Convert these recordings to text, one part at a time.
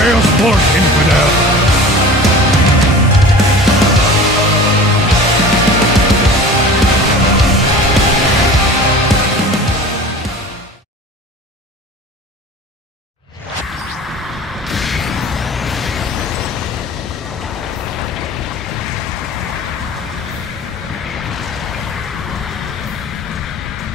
Chaos Born Infidel.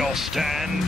Shall stand,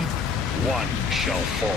one shall fall.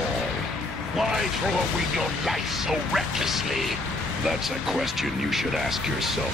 Why throw away your life so recklessly? That's a question you should ask yourself.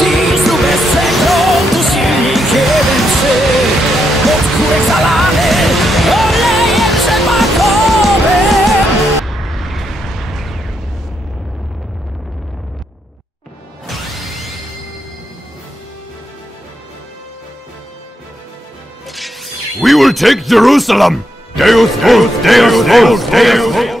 take Jerusalem! Deus vult, Deus vult, Deus!